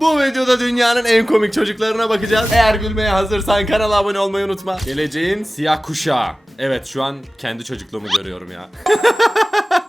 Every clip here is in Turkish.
Bu videoda dünyanın en komik çocuklarına bakacağız. Eğer gülmeye hazırsan kanala abone olmayı unutma. Geleceğin siyah kuşağı. Evet şu an kendi çocukluğumu görüyorum ya.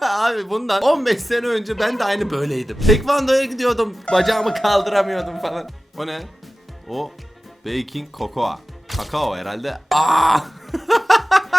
Abi bundan 15 sene önce ben de aynı böyleydim. Tekvandoya gidiyordum. Bacağımı kaldıramıyordum falan. O ne? O baking cocoa. Kakao herhalde. Aa!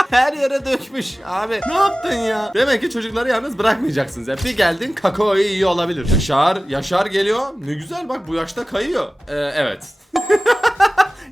Her yere dökmüş abi. Ne yaptın ya? Demek ki çocukları yalnız bırakmayacaksınız. ya. Bir geldin kakaoyu iyi olabilir. Yaşar, Yaşar geliyor. Ne güzel bak bu yaşta kayıyor. Ee, evet.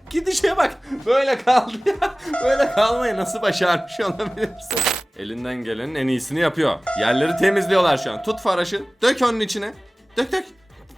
Gidişe bak. Böyle kaldı ya. Böyle kalmayı nasıl başarmış olabilirsin? Elinden gelenin en iyisini yapıyor. Yerleri temizliyorlar şu an. Tut faraşı. Dök onun içine. Dök dök.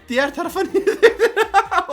Diğer tarafa niye?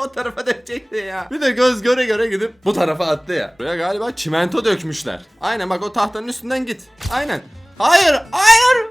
O tarafa dökecekti ya. Bir de göz göre göre gidip bu tarafa attı ya. Buraya galiba çimento dökmüşler. Aynen bak o tahtanın üstünden git. Aynen. Hayır, hayır.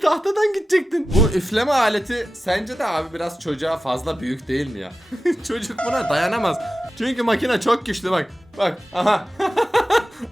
Tahtadan gidecektin. Bu üfleme aleti sence de abi biraz çocuğa fazla büyük değil mi ya? Çocuk buna dayanamaz. Çünkü makine çok güçlü bak. Bak, aha.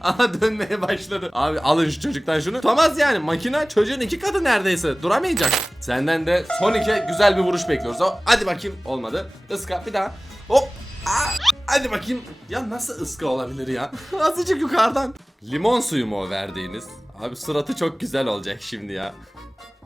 Aha dönmeye başladı. Abi alın şu çocuktan şunu. Tutamaz yani. Makine çocuğun iki katı neredeyse. Duramayacak. Senden de son iki güzel bir vuruş bekliyoruz. Hadi bakayım. Olmadı. Iska bir daha. Hop. Aa, hadi bakayım. Ya nasıl ıska olabilir ya? Azıcık yukarıdan. Limon suyu mu o verdiğiniz? Abi suratı çok güzel olacak şimdi ya.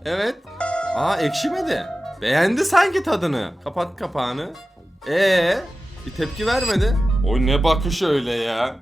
Evet. Aa ekşimedi. Beğendi sanki tadını. Kapat kapağını. Ee, bir tepki vermedi. O ne bakış öyle ya?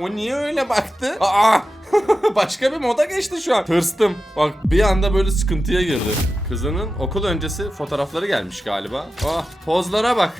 O niye öyle baktı? Aa! Başka bir moda geçti şu an. Tırstım. Bak bir anda böyle sıkıntıya girdi. Kızının okul öncesi fotoğrafları gelmiş galiba. Ah pozlara bak.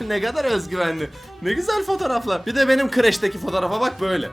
ne kadar özgüvenli. Ne güzel fotoğraflar. Bir de benim kreşteki fotoğrafa bak böyle.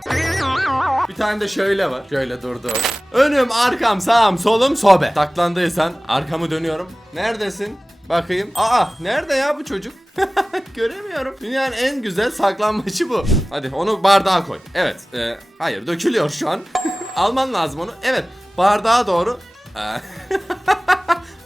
Bir tane de şöyle var. Şöyle durdu. Önüm, arkam, sağım, solum, sobe. Saklandıysan arkamı dönüyorum. Neredesin? Bakayım. Aa, nerede ya bu çocuk? Göremiyorum. Dünyanın en güzel saklanmacı bu. Hadi onu bardağa koy. Evet. e, hayır dökülüyor şu an. Alman lazım onu. Evet. Bardağa doğru. Aa.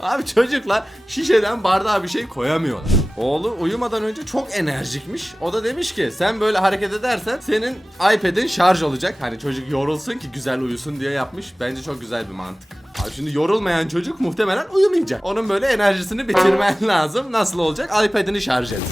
Abi çocuklar şişeden bardağa bir şey koyamıyorlar. Oğlu uyumadan önce çok enerjikmiş. O da demiş ki sen böyle hareket edersen senin iPad'in şarj olacak. Hani çocuk yorulsun ki güzel uyusun diye yapmış. Bence çok güzel bir mantık. Abi şimdi yorulmayan çocuk muhtemelen uyumayacak. Onun böyle enerjisini bitirmen lazım. Nasıl olacak? iPad'ini şarj et.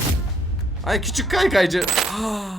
Ay küçük kaykaycı. Ah,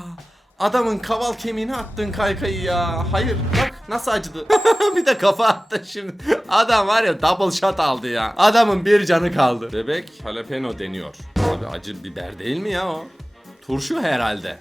Adamın kaval kemiğine attın kaykayı ya. Hayır bak nasıl acıdı. bir de kafa attı şimdi. Adam var ya double shot aldı ya. Adamın bir canı kaldı. Bebek jalapeno deniyor. Abi acı biber değil mi ya o? Turşu herhalde.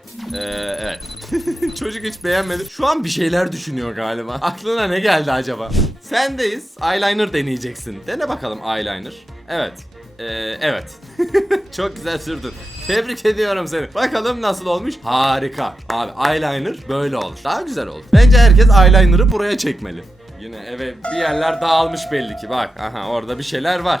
Ee, evet. Çocuk hiç beğenmedi. Şu an bir şeyler düşünüyor galiba. Aklına ne geldi acaba? Sendeyiz. Eyeliner deneyeceksin. Dene bakalım eyeliner. Evet. Ee, evet. Çok güzel sürdün. Tebrik ediyorum seni. Bakalım nasıl olmuş? Harika. Abi eyeliner böyle olur. Daha güzel oldu. Bence herkes eyeliner'ı buraya çekmeli. Yine eve bir yerler dağılmış belli ki. Bak aha orada bir şeyler var.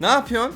Ne yapıyorsun?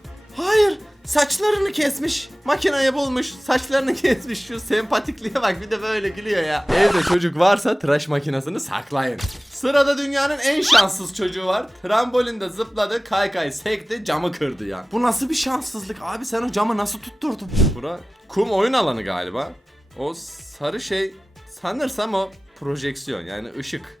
Hayır. Saçlarını kesmiş. Makinayı bulmuş. Saçlarını kesmiş. Şu sempatikliğe bak bir de böyle gülüyor ya. Evde çocuk varsa tıraş makinesini saklayın. Sırada dünyanın en şanssız çocuğu var. Trambolinde zıpladı, kaykay sekti, camı kırdı ya. Bu nasıl bir şanssızlık abi sen o camı nasıl tutturdun? Bura kum oyun alanı galiba. O sarı şey sanırsam o projeksiyon yani ışık.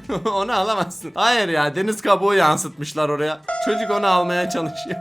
onu alamazsın. Hayır ya deniz kabuğu yansıtmışlar oraya. Çocuk onu almaya çalışıyor.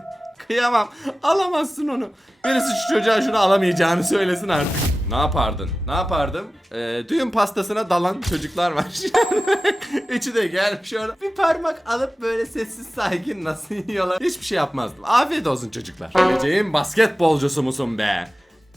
Kıyamam. Alamazsın onu. Birisi şu çocuğa şunu alamayacağını söylesin artık. Ne yapardın? Ne yapardım? Ee, düğün pastasına dalan çocuklar var. İçi de gelmiş orada. Bir parmak alıp böyle sessiz sakin nasıl yiyorlar. Hiçbir şey yapmazdım. Afiyet olsun çocuklar. Geleceğin basketbolcusu musun be?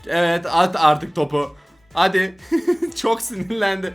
Evet at artık topu. Hadi. Çok sinirlendi.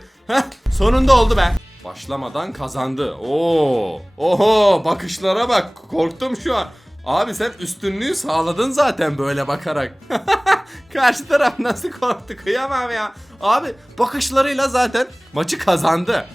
Sonunda oldu be. Başlamadan kazandı. Oo. Oho bakışlara bak. Korktum şu an. Abi sen üstünlüğü sağladın zaten böyle bakarak. Karşı taraf nasıl korktu kıyamam ya. Abi bakışlarıyla zaten maçı kazandı.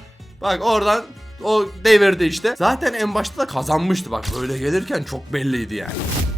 Bak oradan o devirdi işte. Zaten en başta da kazanmıştı bak böyle gelirken çok belliydi yani.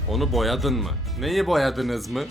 Onu boyadın mı? Neyi boyadınız mı?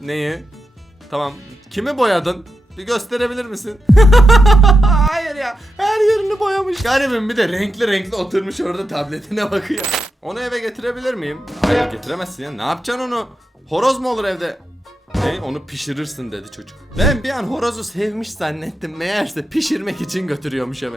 Neyi? Tamam. Kimi boyadın? Bir gösterebilir misin? Hayır ya. Her yerini boyamış. Garibim bir de renkli renkli oturmuş orada tabletine bakıyor. Onu eve getirebilir miyim? Hayır getiremezsin ya. Ne yapacaksın onu? Horoz mu olur evde? Ne? Onu pişirirsin dedi çocuk. Ben bir an horozu sevmiş zannettim. Meğerse pişirmek için götürüyormuş eve.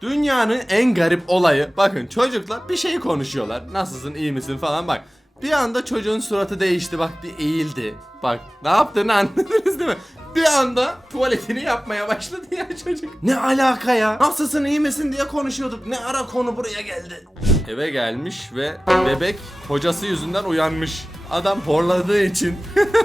Dünyanın en garip olayı. Bakın çocuklar bir şey konuşuyorlar. Nasılsın iyi misin falan bak. Bir anda çocuğun suratı değişti bak bir eğildi. Bak ne yaptığını anladınız değil mi? Bir anda tuvaletini yapmaya başladı ya çocuk. Ne alaka ya? Nasılsın iyi misin diye konuşuyorduk. Ne ara konu buraya geldi. Eve gelmiş ve bebek hocası yüzünden uyanmış. Adam horladığı için.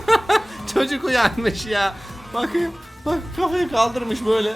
çocuk uyanmış ya. Bakayım. Bak kafayı kaldırmış böyle.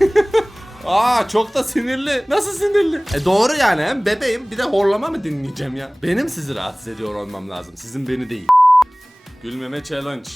Aa çok da sinirli. Nasıl sinirli? E doğru yani hem bebeğim bir de horlama mı dinleyeceğim ya? Benim sizi rahatsız ediyor olmam lazım. Sizin beni değil. Gülmeme challenge.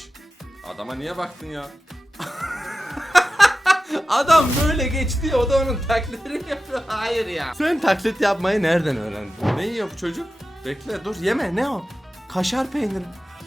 Adama niye baktın ya? Adam böyle geçti ya, o da onun taklidini yapıyor. Hayır ya. Sen taklit yapmayı nereden öğrendin? Ne yiyor bu çocuk? Bekle dur yeme ne o? Kaşar peyniri.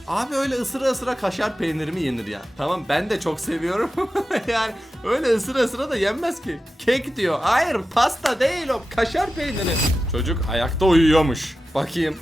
Abi öyle ısıra ısıra kaşar peyniri mi yenir ya? Tamam ben de çok seviyorum. yani öyle ısıra ısıra da yenmez ki. Kek diyor. Hayır pasta değil o kaşar peyniri. Çocuk ayakta uyuyormuş. Bakayım.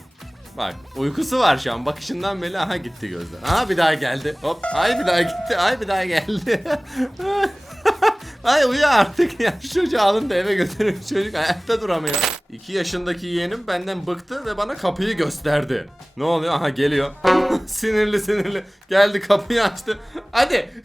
Bak uykusu var şu an bakışından belli aha gitti gözler. Aha bir daha geldi. Hop ay bir daha gitti ay bir daha geldi. ay uyu artık ya. Çocuğu alın da eve götürün. Çocuk ayakta duramıyor. 2 yaşındaki yeğenim benden bıktı ve bana kapıyı gösterdi. Ne oluyor? Aha geliyor. sinirli sinirli. Geldi kapıyı açtı. Hadi.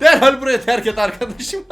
Derhal buraya terk et arkadaşım.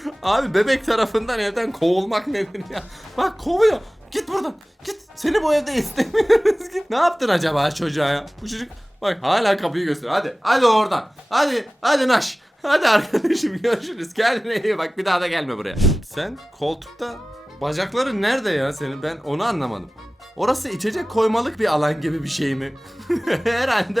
Abi bebek tarafından evden kovulmak nedir ya? Bak kovuyor. Git buradan. Git. Seni bu evde istemiyoruz. Git. Ne yaptın acaba çocuğa ya? Bu çocuk bak hala kapıyı gösteriyor. Hadi. Hadi oradan. Hadi. Hadi Naş. Hadi arkadaşım görüşürüz. Kendine iyi bak. Bir daha da gelme buraya. Sen koltukta bacakların nerede ya senin? Ben onu anlamadım. Orası içecek koymalık bir alan gibi bir şey mi? Herhalde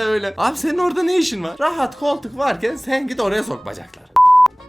öyle. Abi senin orada ne işin var? Rahat koltuk varken sen git oraya sok bacakları.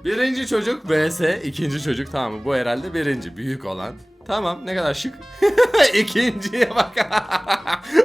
Birinci çocuk vs ikinci çocuk tamam mı? Bu herhalde birinci büyük olan. Tamam ne kadar şık. İkinciye bak.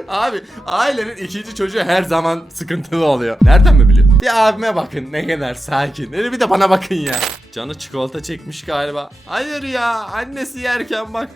Abi ailenin ikinci çocuğu her zaman sıkıntılı oluyor. Nereden mi biliyorsun? Bir abime bakın ne kadar sakin. Bir de bana bakın ya. Canı çikolata çekmiş galiba. Hayır ya annesi yerken bak.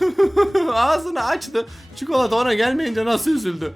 Ağzını açtı. Çikolata ona gelmeyince nasıl üzüldü.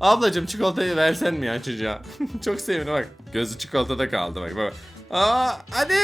Ablacım çikolatayı versen mi ya çocuğa? Çok sevindi bak. Gözü çikolatada kaldı bak bak. Aa hadi.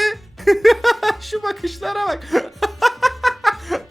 Şu bakışlara bak.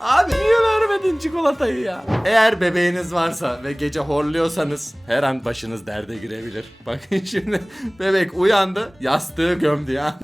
Abi niye vermedin çikolatayı ya? Eğer bebeğiniz varsa ve gece horluyorsanız her an başınız derde girebilir. Bakın şimdi bebek uyandı yastığı gömdü ya.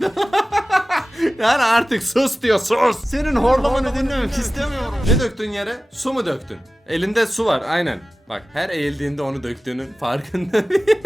yani artık sus diyor sus. Senin horlamanı dinlemek istemiyorum. Ne döktün yere? Su mu döktün? Elinde su var aynen. Bak her eğildiğinde onu döktüğünün farkında değil.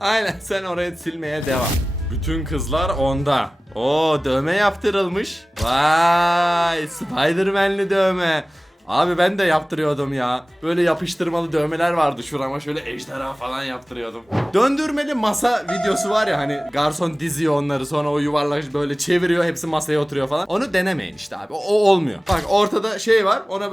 Aynen sen oraya silmeye devam. Bütün kızlar onda. Oo dövme yaptırılmış. Vay Spiderman'li dövme. Abi ben de yaptırıyordum ya. Böyle yapıştırmalı dövmeler vardı şurama şöyle ejderha falan yaptırıyordum. Döndürmeli masa videosu var ya hani garson diziyor onları sonra o yuvarlak böyle çeviriyor hepsi masaya oturuyor falan. Onu denemeyin işte abi o, o olmuyor. Bak ortada şey var ona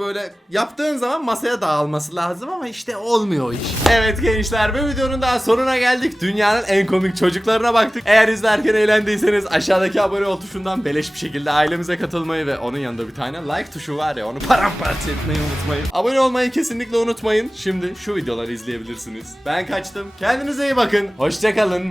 böyle yaptığın zaman masaya dağılması lazım ama işte olmuyor o iş. Evet gençler bu videonun daha sonuna geldik. Dünyanın en komik çocuklarına baktık. Eğer izlerken eğlendiyseniz aşağıdaki abone ol tuşundan beleş bir şekilde ailemize katılmayı ve onun yanında bir tane like tuşu var ya onu paramparça etmeyi unutmayın. Abone olmayı kesinlikle unutmayın. Şimdi şu videoları izleyebilirsiniz. Ben kaçtım. Kendinize iyi bakın. Hoşçakalın.